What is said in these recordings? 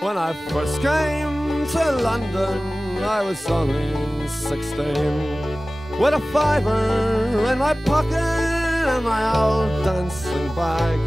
When I first came to London, I was only 16. With a fiver in my pocket and my old dancing bag.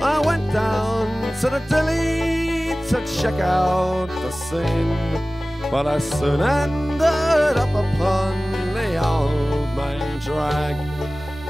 I went down to the dilly to check out the scene. But I soon ended up upon the old main drag.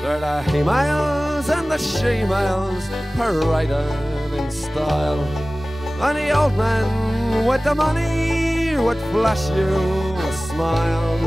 There the he-males and the she-males paraded in style. And the old man with the money would flash you a smile.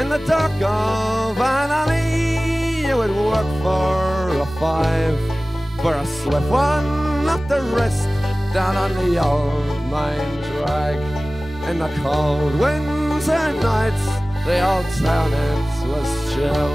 In the dark of an alley, you would work for a five. For a swift one up the wrist, down on the old main drag. In the cold winter nights, the old town it was chill.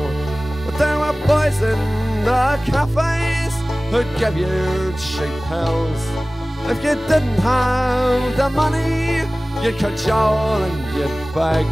But there were boys in the cafes who'd give you cheap pills. If you didn't have the money, you cajole and you'd beg.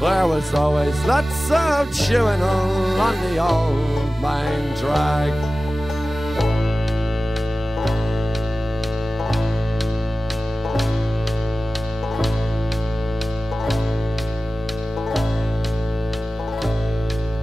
There was always lots of Tuinal on the old main drag.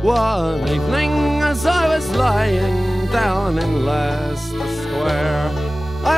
One evening as I was lying down in Leicester Square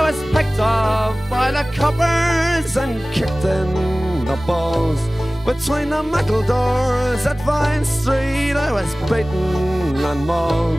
I was picked up by the coppers and kicked in the balls Between the metal doors at Vine Street I was beaten and mauled.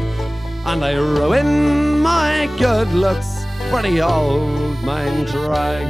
And I ruined my good looks for the old man drag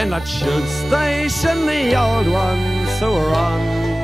In the tube station the old ones who were on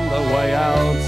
the way out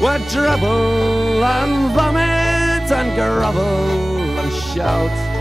were dribble and vomit and grovel and shout.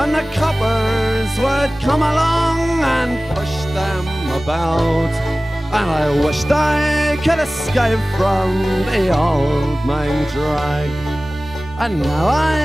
And the coppers would come along and push them about. And I wished I could escape from the old main drag. And now I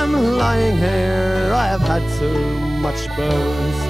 am lying here, I have had too much booze.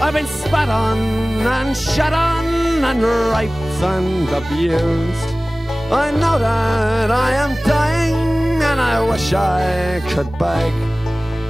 I've been spat on and shut on and raped and abused. I know that I am dying and I wish I could beg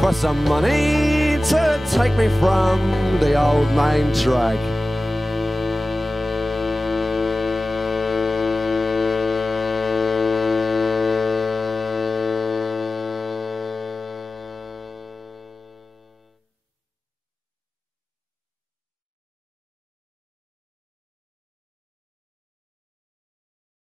for some money to take me from the old main drag.